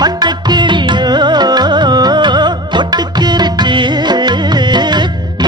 பச்சை கிளியோ ஒட்டுக்கிருச்சு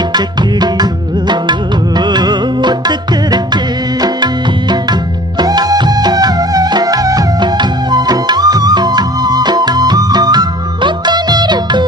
இச்ச கிளியோ ஒத்துக்கிருச்சு மொத்த நெருப்பு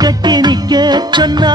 கட்டி நிக்க சொன்னா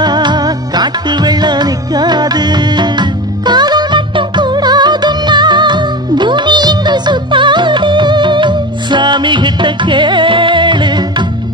காட்டு வெள்ளம் நிக்காது. சாமி கிட்ட கேளு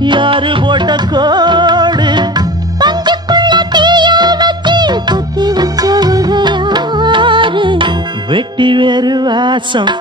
யாரு போட்ட கோடு? வெட்டி வேறு வாசம்